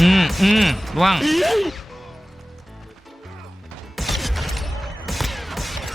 อืมอืมร่วง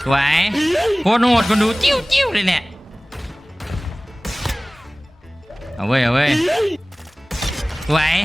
สวยโคตรโหดคนดูจิ้วจิ้วเลยเนี่ย เอาเว้ยเอาเว้ยสวย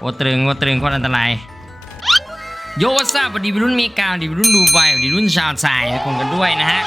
โอตรึงโอตรึงโคตรอันตรายโยวัสบสวัสดีวัยรุ่นเมกาวดีวัยรุ่นดูไบดีวัยรุ่นชาวไทยทุกคนกันด้วยนะฮะ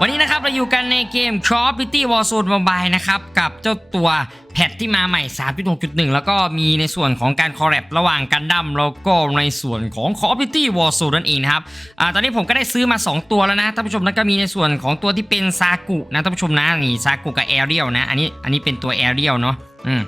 วันนี้นะครับเราอยู่กันในเกม Call of Duty Warzone Mobile นะครับ กับเจ้าตัวแพทที่มาใหม่ 3.6.1 แล้วก็มีในส่วนของการคอลแลบระหว่างกันดั้มแล้วก็ในส่วนของ Call of Duty Warzone นั่นเองนะครับอตอนนี้ผมก็ได้ซื้อมา 2 ตัวแล้วนะท่านผู้ชมแล้วก็มีในส่วนของตัวที่เป็นซากุนะท่านผู้ชมนะนี่ซากุกับแอเรียลนะอันนี้อันนี้เป็นตัวแอเรียลเนาะอืม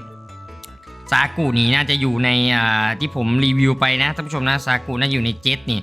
ซากุนี่น่าจะอยู่ในที่ผมรีวิวไปนะท่านผู้ชมนะซากุน่าอยู่ในเจ็ตนี่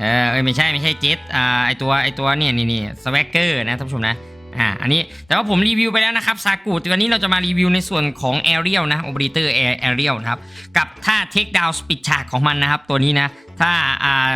เออไม่ใช่ไม่ใช่เจ็ตอ่าไอตัวไอตัวเนี่ยนี่นี่สวักเกอร์นะท่านผู้ชมนะอ่าอันนี้แต่ว่าผมรีวิวไปแล้วนะครับซากุตัวนี้เราจะมารีวิวในส่วนของแอเรียลนะโอเปอเรเตอร์แอเรียลนะครับกับท่าเทคดาวสปิดฉากของมันนะครับ ตัวนี้นะถ้าอ่า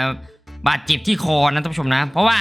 บาดเจ็บที่คอนะท่านผู้ชมนะ เพราะว่า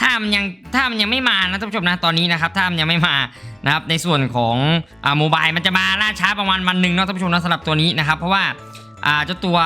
ถ้ามันยังถ้ามันยังไม่มานะท่านผู้ชมนะตอนนี้นะครับถ้ามันยังไม่มานะครับในส่วนของอ่าโมบายมันจะมาล่าช้าประมาณวันหนึ่งเนาะท่านผู้ชมนะสำหรับตัวนี้นะครับเพราะว่าอ่าเจ้าตัว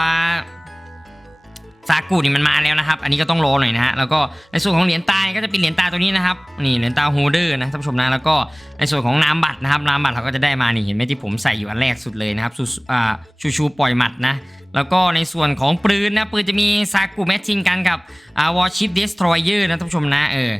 ซากุนี่มันมาแล้วนะครับ อันนี้ก็ต้องรอหน่อยนะฮะ แล้วก็ในส่วนของเหรียญตายก็จะเป็นเหรียญตาตัวนี้นะครับ นี่เหรียญตาโฮเดอร์นะท่านผู้ชมนะ แล้วก็ในส่วนของนามบัตรนะครับ นามบัตรเราก็จะได้มา นี่เห็นไหมที่ผมใส่อยู่อันแรกสุดเลยนะครับชูอ่าชูชูปล่อยหมัดนะ แล้วก็ในส่วนของปืนนะ ปืนจะมีซากุแมทชิงกันกับอ่าวอชิปเดสทรอยเยอร์นะท่านผู้ชมนะ เออ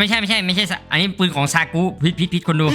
ไม่ใช่ไม่ใช่ไม่ใช่ อันนี้ปืนของซากุพิษพิษพิษคนดู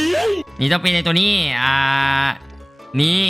นี่ต้องเป็นในตัวนี้ อ่า นี่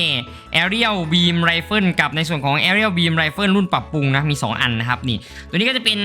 Aerial Beam Rifle กับในส่วนของ Aerial Beam Rifle รุ่นปรับปรุงนะมี 2 อันนะครับนี่ ตัวนี้ก็จะเป็น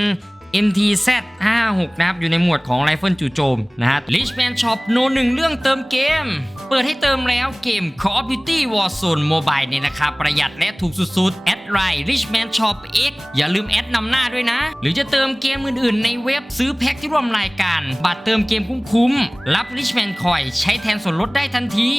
MTZ 56นะครับ อยู่ในหมวดของ Rifle จู่โจมนะฮะ Richman Shop โนหนึ่งเรื่องเติมเกม เปิดให้เติมแล้วเกม Call of Duty Warzone Mobile ในราคาประหยัดและถูกสุดๆ แอดไลน์ Richman Shop X อย่าลืมแอดนำหน้าด้วยนะ หรือจะเติมเกมอื่นๆ ในเว็บซื้อแพ็คที่ร่วมรายการ บัตรเติมเกมคุ้มๆ รับ Richman Coin ใช้แทนส่วนลดได้ทันที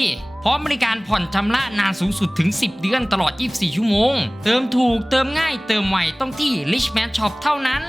ร้อมบริการผ่อนชำระนานสูงสุดถึง 10 เดือนตลอด 24 ชั่วโมง เติมถูกเติมง่ายเติมไวต้องที่ Richman Shop เท่านั้น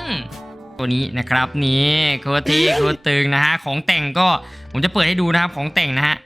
ตัวนี้นะครับนี่โคตรเทีโคตรตึงนะฮะ ของแต่งก็ผมจะเปิดให้ดูนะครับของแต่งนะฮะ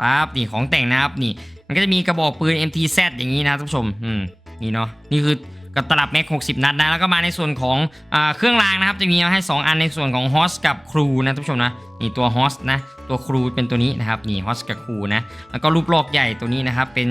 ปั๊บนี่ของแต่งนะครับนี่ มันก็จะมีกระบอกปืน MTZ อย่างนี้นะท่านผู้ชมอืมนี่เนาะนี่คือ กับตลับแม็ก60 นัดนะแล้วก็มาในส่วนของอเครื่องรางนะครับจะมีมาให้ 2 อันในส่วนของฮอสกับครูนะท่านผู้ชมนะนี่ตัวฮอสนะตัวครูเป็นตัวนี้นะครับนี่ฮอสกับครูนะแล้วก็รูปโลกใหญ่ตัวนี้นะครับเป็น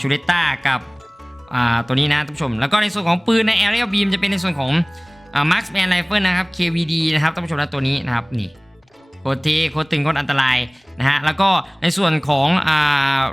ชูเลต้ากับตัวนี้นะท่านผู้ชม แล้วก็ในส่วนของปืนใน Aerial Beam จะเป็นในส่วนของอ่า Marksman Rifle นะครับ KVD นะครับท่านผู้ชมนะตัวนี้นะครับนี่โคตรเทโคตรตึงโคตรอันตรายนะฮะแล้วก็ในส่วนของอ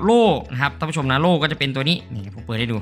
โล่นะครับท่านผู้ชมนะโล่ก็จะเป็นตัวนี้นี่ผมเปิดให้ดู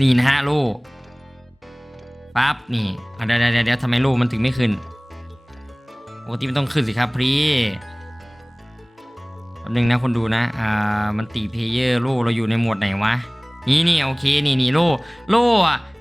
นี่นะฮะโล่ปั๊บนี่เดี๋ยวเดี๋ยวเดี๋ยวทำไมโล่มันถึงไม่ขึ้นปกติมันต้องขึ้นสิครับพี่แป๊บนึงนะคนดูนะ อ่า มันตีเพลเยอร์โล่เราอยู่ในหมวดไหนวะ นี่นี่โอเค นี่นี่โล่โล่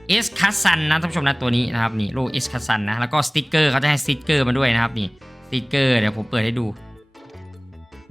เอสคัสซันนะท่านผู้ชมนะตัวนี้นะครับนี่โล่เอสคัสซันนะ แล้วก็สติกเกอร์เขาจะให้สติกเกอร์มาด้วยนะครับนี่สติกเกอร์เดี๋ยวผมเปิดให้ดู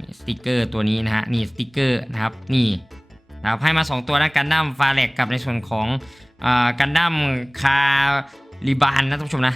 นี่สติกเกอร์ตัวนี้นะฮะนี่สติกเกอร์นะครับนี่ นะครับให้มา 2 ตัวนะกันดั้มฟาเล็กกับในส่วนของกันดั้มคาริบานนะท่านผู้ชมนะ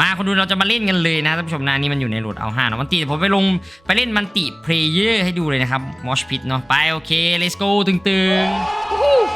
มาคนดูเราจะมาเล่นกันเลยนะท่านผู้ชมนะนี่มันอยู่ในโหลดเอาห้านะมันตีผมไปลงไปเล่นมันติเพลเยอร์ให้ดูเลยนะครับมอชพิทเนาะไปโอเค let's go ตึงๆ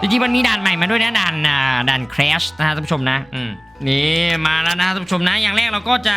จริงๆมันมีด่านใหม่มาด้วยนะด่านอ่าด่าน crash นะฮะท่านผู้ชมนะอืมนี่มาแล้วนะท่านผู้ชมนะ อย่างแรกเราก็จะ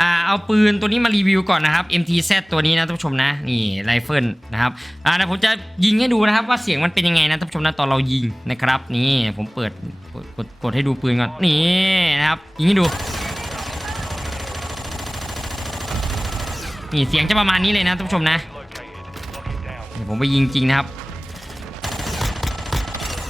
อ่าเอาปืนตัวนี้มารีวิวก่อนนะครับ MTZ ตัวนี้นะท่านผู้ชมนะนี่ไรเฟิลนะครับอ่าเดี๋ยวผมจะยิงให้ดูนะครับว่าเสียงมันเป็นยังไงนะท่านผู้ชมนะตอนเรายิงนะครับ นี่ผมเปิดกดกดกดให้ดูปืนก่อนนี่นะครับยิงให้ดูนี่เสียงจะประมาณนี้เลยนะท่านผู้ชมนะเดี๋ยวผมไปยิงจริงนะครับ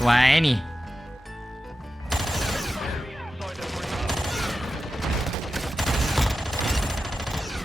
ไว้นี่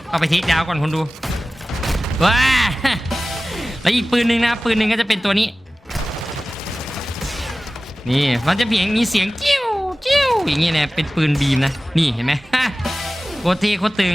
เอาไปเทคดาวก่อนคนดู ว้า แล้วอีกปืนหนึ่งนะ ปืนหนึ่งก็จะเป็นตัวนี้ นี่ มันจะเพียงมีเสียงจิ้วจิ้วอย่างเงี้ยเนี่ยเป็นปืนบีมนะ นี่เห็นไหมโคตรเท่โคตรตึง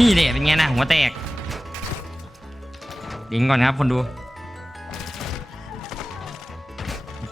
นี่เลยเป็นไงนะหัวแตกดิงก่อนครับคนดู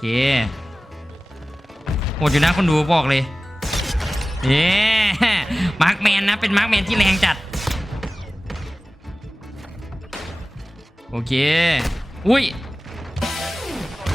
เคโหดอยู่นะคนดูบอกเลยเย้มาร์กแมนนะเป็นมาร์กแมนที่แรงจัด โอเค อุ้ย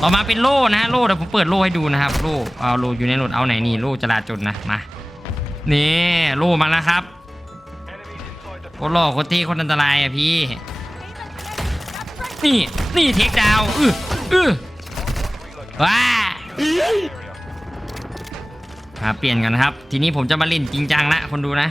ต่อมาเป็นโล่นะฮะโล่เดี๋ยวผมเปิดโล่ให้ดูนะครับโล่เอาโล่อยู่ในรถเอาไหนนี่โล่จราจนนะมานี่โล่มาแล้วครับโคตรหล่อคนรที่คนอันตรายอะพี่ นี่นี่เทคดาวอื้ออื้อ ว้ามาเปลี่ยนกันครับ ทีนี้ผมจะมาเล่นจริงจังละคนดูนะ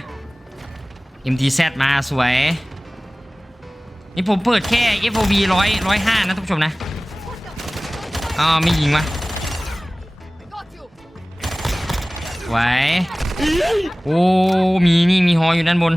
MTZ มาสวย นี่ผมเปิดแค่ FOV ร้อยร้อยห้านะท่านผู้ชมนะอ๋อไม่ยิงวะไหวโอ้มีนี่มีฮออยู่ด้านบน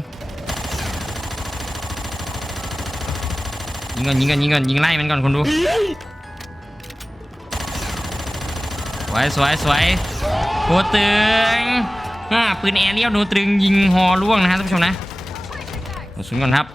ยิงก่อนยิงก่อนยิงก่อนยิงไล่มันก่อนคนดู วยสวยสวยโคตรตึงอ่าปืนแอร์เรียวโนตรึงยิงฮอล่วงนะฮะท่านผู้ชมนะกระสุนก่อนครับ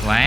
สวย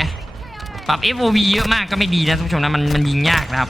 ปรับ FOV เยอะมากก็ไม่ดีนะท่านผู้ชมนะมันมันยิงยากนะครับ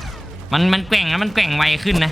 มันมันแกว่งแล้วมันแกว่งไวขึ้นนะ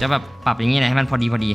จะแบบปรับอย่างนี้นะให้มันพอดีพอดี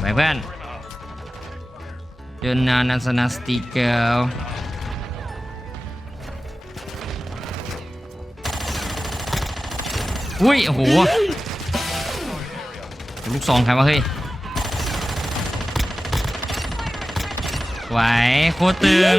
ไปเพื่อน เดินนานาสนาสติเกลอุ้ยโอ้โหลูกซองใครวะเฮ้ยไหวโคตรตึง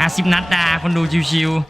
อาสิบนัดดาคนดูชิวๆ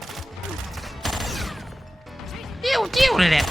จิ้วจิ้วเลยแหละ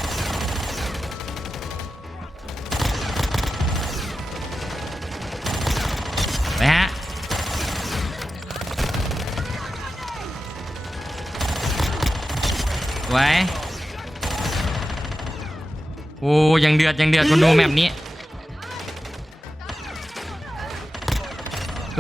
ยังเดือดยังเดือดคนดูแบบนี้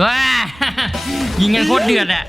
ว้ายิงกันโคตรเดือดอะ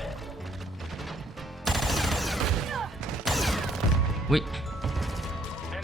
อุ้ย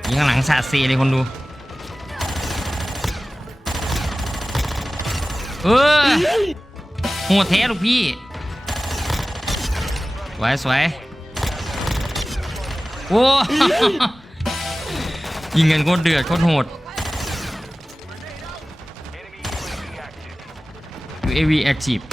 ยิงข้างหลังสาดเซเลยคนดูเออโหดแท้ลูกพี่สวยสวยโอ้ ยิงกันโคตรเดือดโคตรโหด UAV active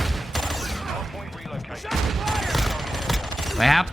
ไปครับ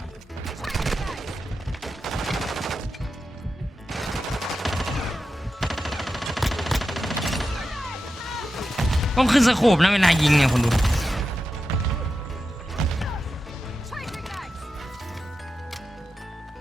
ต้องขึ้นสโคปนะเวลายิงเนี่ยคนดู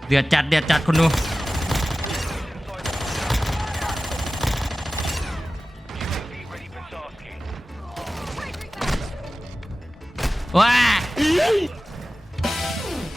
เดือดจัดเดือดจัดคนดู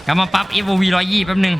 กลับมาปรับ FOV 120แป๊บนึง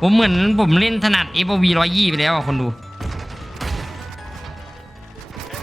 ผมเหมือนผมเล่นถนัด FOV 120ไปแล้วอะคนดู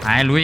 ไปลุย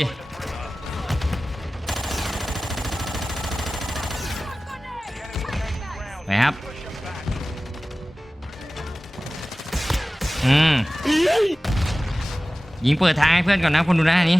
ไปครับ อืมยิงเปิดทางให้เพื่อนก่อนนะคนดูนะอันนี้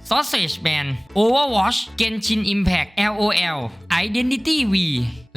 Sausage Man Overwatch Genshin Impact LOL Identity V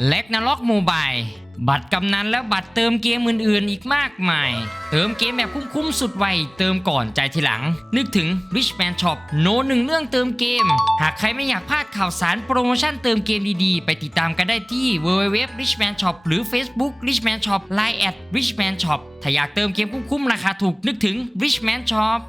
และ n a r o k Mobile บัตรกำนันและบัตรเติมเกมอื่นๆ อีกมากมาย เติมเกมแบบคุ้มๆสุดไว เติมก่อนใจทีหลัง นึกถึง Richman Shop โนหนึ่งเรื่องเติมเกม หากใครไม่อยากพลาดข่าวสารโปรโมชั่นเติมเกมดีๆ ไปติดตามกันได้ที่ www richman shop หรือ Facebook richman shop line at richman shop ถ้าอยากเติมเกมคุ้มๆ ราคาถูกนึกถึง richman shop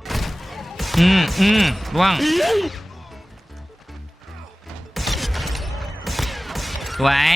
อืมอืมร่วงสวย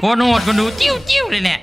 โคตรโหดคนดูจิ้วจิ้วเลยเนี่ย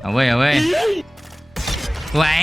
เอาเว้ยเอาเว้ยสวย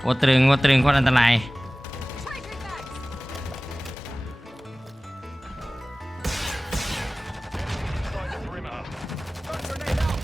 โคตรตรึงโคตรตรึงโคตรอันตราย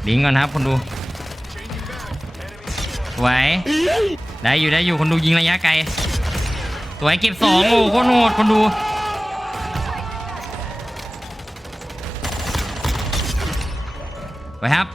นลิงก่อนครับคนดู สวยได้อยู่ได้อยู่คนดูยิงระยะไกลสวยเก็บสองโอ้โคตรโหดคนดูไปครับ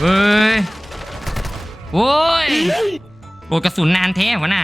เฮ้ยโอ้ยโดดกระสุนนานแท้หัวหน้า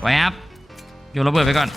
ไว้ครับโยนระเบิดไปก่อน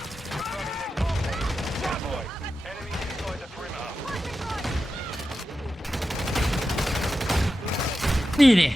นี่ดิ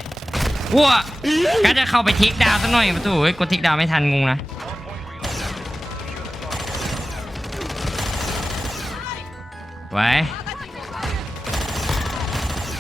ว้าก็จะเข้าไปเทคดาวน์ซะหน่อยประตูเฮ้ยกดเทคดาวไม่ทันงงนะไว้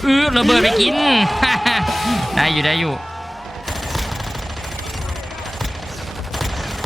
เออระเบิดไปกิน ได้อยู่ได้อยู่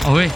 โอ้ย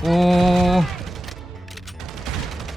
โอ้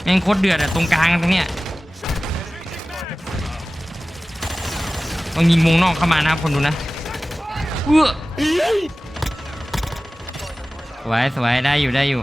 แม่งโคตรเดือดอะตรงกลางตรงเนี้ย ต้องยิงวงนอกเข้ามานะครับคนดูนะเอื้อสวยสวยได้อยู่ได้อยู่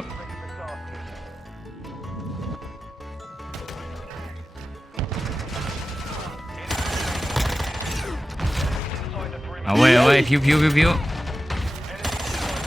เอาเว้ยเอาเว้ยพิวพิวพิวพิว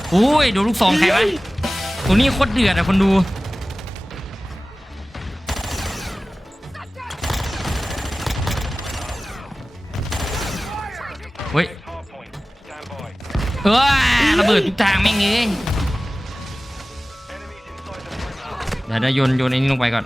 โอ้ย โดูลูกซองใครวะตัวนี้โคตรเดือดอะคนดู เฮ้ยเออระเบิดทุกทางแม่งเลยเดี๋ยวเดี๋ยวโยนโยนไอ้นี่ลงไปก่อน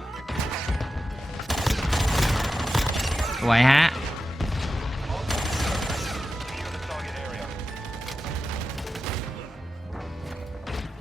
สวยฮะ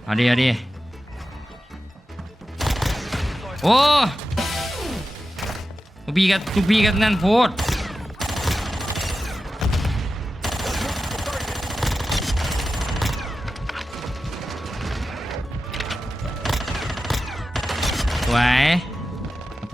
เอาดิเอาดิโอ้ทุกพี่กับทุกพี่กับนั่นโพด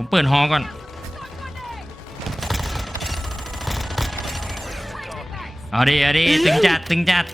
ผมเปิดฮอก่อน เอาดิเอาดิตึงจัดตึงจัด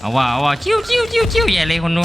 เอาว่าเอาว่าชิวชิวชิวชิวใหญ่เลยคนดู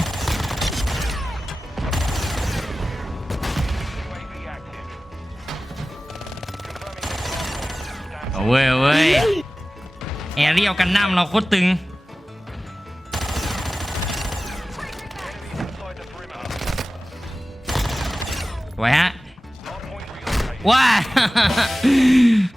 เว้ยเว้ยแอเรียลกันน้ำเราโคตรตึง ไว้ฮะ ว้า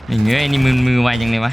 ไม่เงยนี่มือมือไวจังเลยวะ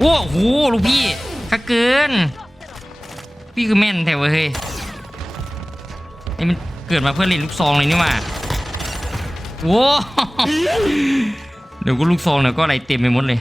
โอ้โหลูกพี่ข้าเกิน พี่คือแม่นแถวเฮ้ยนี่มันเกิดมาเพื่อเล่นลูกซองเลยนี่หว่าโว้ เดี๋ยวก็ลูกซองเดี๋ยวก็อะไรเต็มไปหมดเลย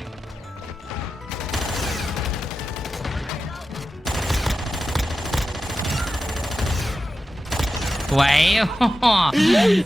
สว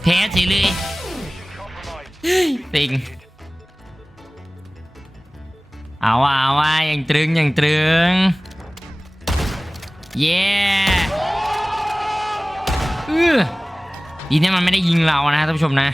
แพ้เฉยเลยติงเอาว่าเอาว่ายังตรึงยังตรึง เย้เออดีที่มันไม่ได้ยิงเรานะท่านผู้ชมนะ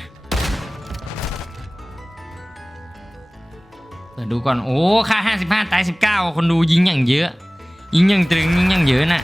เปิดดูก่อน โอ้ ค่า 55 ตาย 19 คนดูยิงอย่างเยอะ ยิงอย่างตรึง ยิงอย่างเยอะน่ะ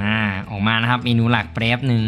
น่าออกมานะครับ เมนูหลักแป๊บหนึ่ง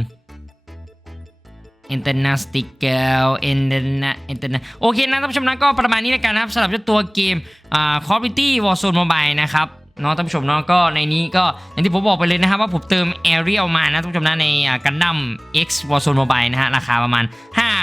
International Interna Interna โอเคนะท่านผู้ชมนะก็ประมาณนี้แล้วกันนะครับสำหรับเจ้าตัวเกมอ่า Call of Duty Warzone Mobile นะครับ เนาะท่านผู้ชมเนาะก็ในนี้ก็อย่างที่ผมบอกไปเลยนะครับว่าผมเติม Aerial มานะท่านผู้ชมนะในกันดั้ม X Warzone Mobile นะฮะราคาประมาณ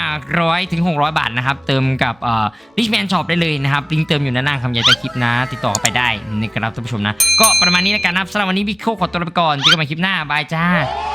500ถึง600 บาทนะครับ เติมกับเอ่อ Richman Shop ได้เลยนะครับลิงก์เติมอยู่ด้านล่างคำใหญ่ใต้คลิปนะ ติดต่อไปได้นะครับท่านผู้ชมนะ ก็ประมาณนี้แล้วกันนะครับสำหรับวันนี้พี่โคขอตัวลาไปก่อนเจอกันใหม่คลิปหน้าบายจ้า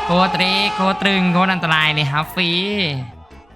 โคตรเรโคตรตรึงโคตรอันตรายเลยครับฟรี